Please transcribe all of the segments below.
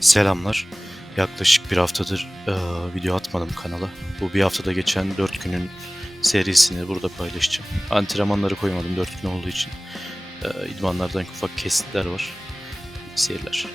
Selamlar. Yaklaşık bir haftadır eee, video atmadım kanala. Bu bir haftada geçen 4 günün serisini burada paylaşacağım. Antrenmanları koymadım 4 gün olduğu için. Eee idmanlardan ufak kesitler var. Seyirler.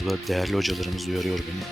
Burada değerli hocalarımız uyarıyor beni.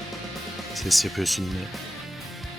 Ses yapıyorsun diye.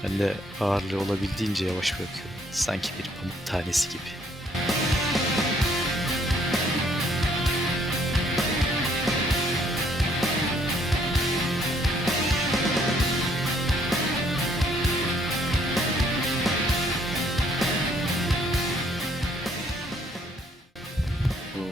Ben de ağırlığı olabildiğince yavaş bırakıyorum. Sanki bir pamuk tanesi gibi.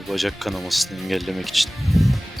Bacak kanamasını engellemek için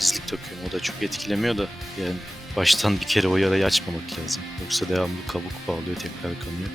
dizlik takıyorum. O da çok etkilemiyor da yani baştan bir kere o yarayı açmamak lazım. Yoksa devamlı kabuk bağlıyor tekrar kanıyor.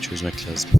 Çözmek lazım.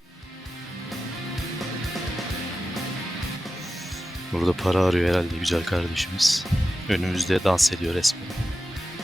Burada para arıyor herhalde güzel kardeşimiz. Önümüzde dans ediyor resmen.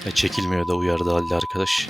E, çekilmiyor da uyardı halde arkadaş.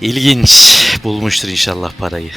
İlginç. Bulmuştur inşallah parayı.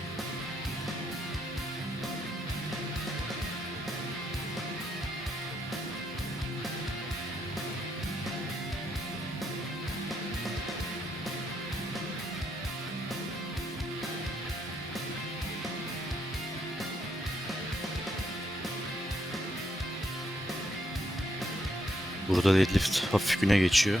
Burada deadlift hafif güne geçiyor.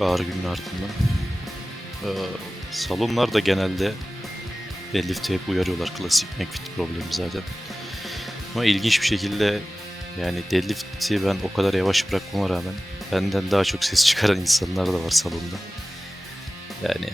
Ağır günün ardından. Ee, salonlar da genelde deadlift'e hep uyarıyorlar. Klasik McFit problemi zaten. Ama ilginç bir şekilde yani deadlift'i ben o kadar yavaş bırakmama rağmen benden daha çok ses çıkaran insanlar da var salonda. Yani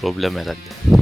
problem herhalde.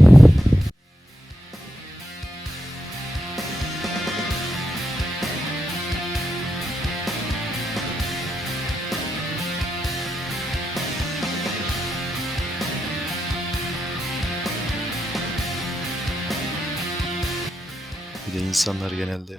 Bir insanlar genelde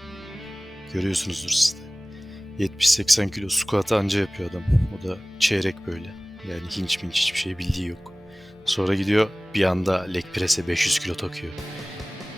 görüyorsunuzdur siz de. 70-80 kilo squat anca yapıyor adam. O da çeyrek böyle. Yani hinç minç hiçbir şey bildiği yok. Sonra gidiyor bir anda leg press'e 500 kilo takıyor.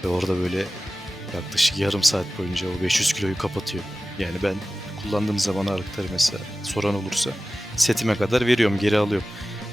Ve orada böyle yaklaşık yarım saat boyunca o 500 kiloyu kapatıyor. Yani ben kullandığım zaman ağırlıkları mesela soran olursa setime kadar veriyorum geri alıyorum.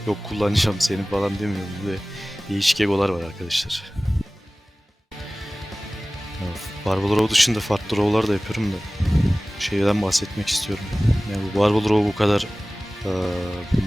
Yok kullanacağım senin falan demiyorum ve değişik egolar var arkadaşlar. Barbell Row dışında farklı row'lar da yapıyorum da şeyden bahsetmek istiyorum. Yani bu Barbell Row bu kadar eee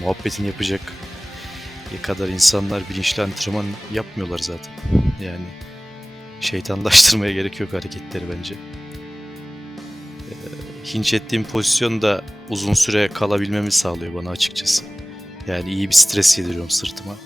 muhabbetini yapacak ne kadar insanlar bilinçli antrenman yapmıyorlar zaten. Yani şeytanlaştırmaya gerek yok hareketleri bence. Eee hinç ettiğim pozisyonda uzun süre kalabilmemi sağlıyor bana açıkçası. Yani iyi bir stres yediriyorum sırtıma.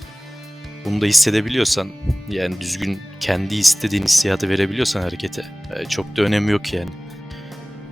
Bunu da hissedebiliyorsan yani düzgün kendi istediğin hissiyatı verebiliyorsan harekete e, çok da önemi yok yani.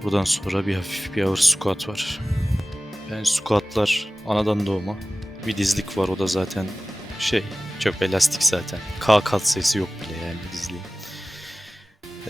Buradan sonra bir hafif bir ağır squat var. Yani squatlar anadan doğma. Bir dizlik var o da zaten şey çok elastik zaten. K kat sayısı yok bile yani dizliğin.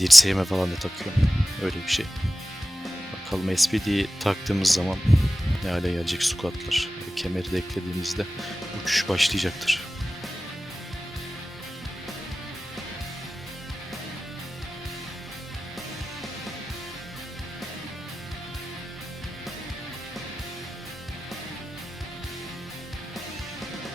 Dirseğime falan da takıyorum. Öyle bir şey. Bakalım SPD'yi taktığımız zaman ne hale gelecek squatlar. Kemeri de eklediğimizde uçuş başlayacaktır.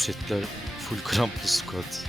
Setler full kramplı squat.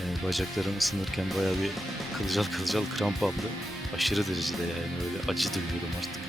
Yani bacaklarım ısınırken bayağı bir kılcal kılcal kramp aldı. Aşırı derecede yani öyle acı duyuyordum artık.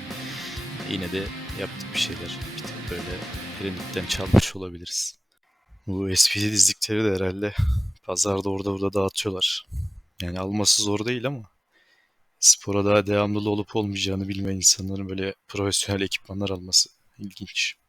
Yine de yaptık bir şeyler. Bir tık böyle klinikten çalmış olabiliriz. Bu SPD dizlikleri de herhalde pazarda orada burada dağıtıyorlar. Yani alması zor değil ama spora daha devamlı olup olmayacağını bilmeyen insanların böyle profesyonel ekipmanlar alması ilginç.